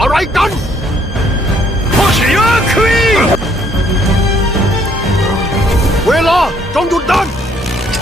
อะไรกันโคเชียคุยเวลาจงหยุดเดิน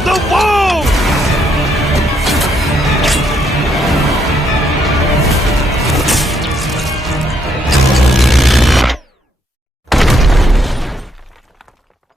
The Wall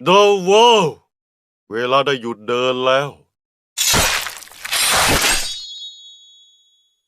เดอะวอลเวลาได้หยุดเดินแล้ว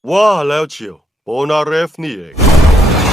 ว่าแล้วเชียวโปนาเรฟนี่เอง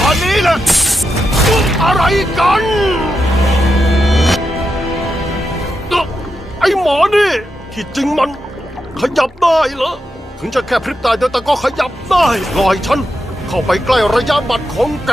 อันนี้แหละอะไรกันไอ้หมอนี่ ที่จริงมันขยับได้เหรอ ถึงจะแค่พริบตาเดียวแต่ก็ขยับได้ลอยฉัน เข้าไปใกล้ระยะบัตรของแก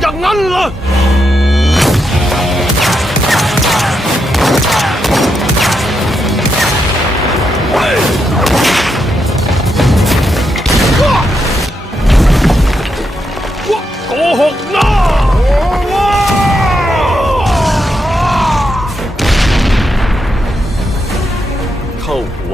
อย่างนั้นเหรอ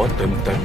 เข้าหัวเต็มเต็ม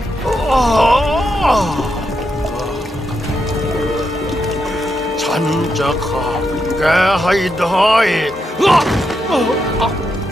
ฉันจะฆ่าแกให้ได้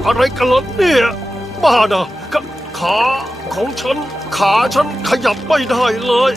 อะไรกันล่ะเนี่ยบ้านะขาของฉัน ขาฉันขยับไม่ได้เลย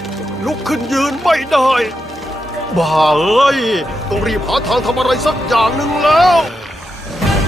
ลุกขึ้นยืนไม่ได้ บ้าเอ้ยต้องรีบหาทางทำอะไรสักอย่างหนึ่งแล้ว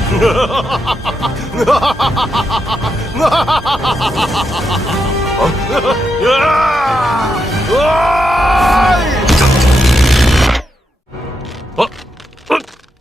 เฮ้ยเอ่ออ่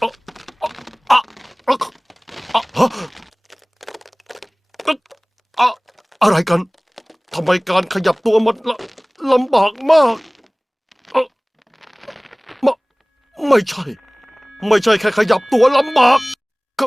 อเอ่ออะอะอะอะอะอะไรกัน ทำไมการขยับตัวมันลลำบากมากเอ่อไม่ไม่ใช่ ไม่ใช่แค่ขยับตัวลำบากข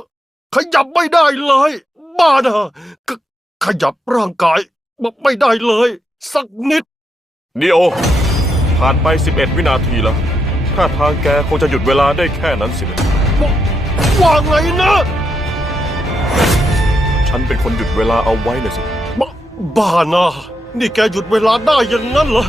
ขยับไม่ได้เลย บ้านะขขยับร่างกาย ไม่ได้เลย สักนิดนีโอผ่านไป 11 วินาทีแล้วถ้าทางแกคงจะหยุดเวลาได้แค่นั้นสินะว่าว่าไงนะฉันเป็นคนหยุดเวลาเอาไว้นะสิบ้าบ้านะ นี่แกหยุดเวลาได้อย่างนั้นเหรอ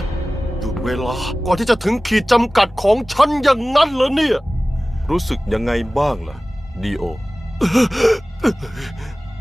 หยุดเวลาก่อนที่จะถึงขีดจำกัดของฉันอย่างนั้นเหรอเนี่ย รู้สึกยังไงบ้างล่ะ ดีโอ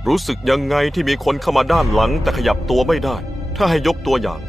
รู้สึกยังไงที่มีคนเข้ามาด้านหลังแต่ขยับตัวไม่ได้ ถ้าให้ยกตัวอย่าง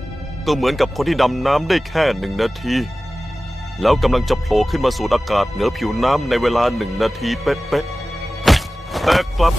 ก็เหมือนกับคนที่ดำน้ำได้แค่หนึ่งนาที แล้วกำลังจะโผล่ขึ้นมาสูดอากาศเหนือผิวน้ำในเวลาหนึ่งนาทีเป๊ะๆแต่กลับ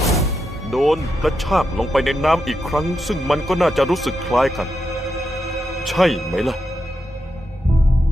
โดนกระชากลงไปในน้ำอีกครั้ง ซึ่งมันก็น่าจะรู้สึกคล้ายกัน ใช่ไหมล่ะ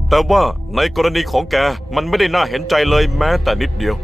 แต่ว่าในกรณีของแกมันไม่ได้น่าเห็นใจเลยแม้แต่นิดเดียว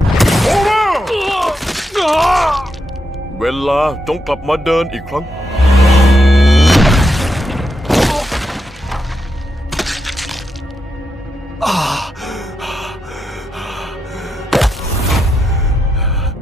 เวลาจงกลับมาเดินอีกครั้ง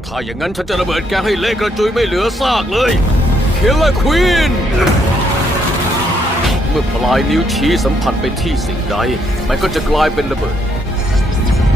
ถ้าอย่างนั้นฉันจะระเบิดแกให้เละกระจุยไม่เหลือซากเลยเคลเลอร์ควีนเมื่อปลายนิ้วชี้สัมผัสไปที่สิ่งใด มันก็จะกลายเป็นระเบิด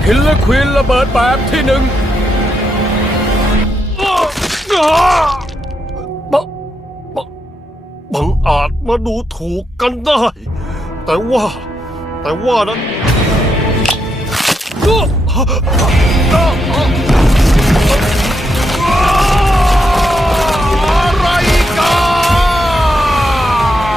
เคลเลอร์ควีนระเบิดแบบที่หนึ่ง มาดูถูกกันได้ แต่ว่า แต่ว่านั้น